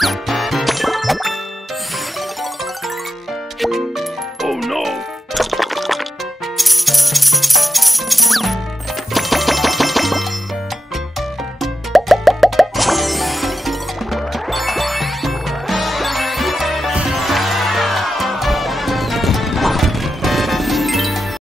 Stop.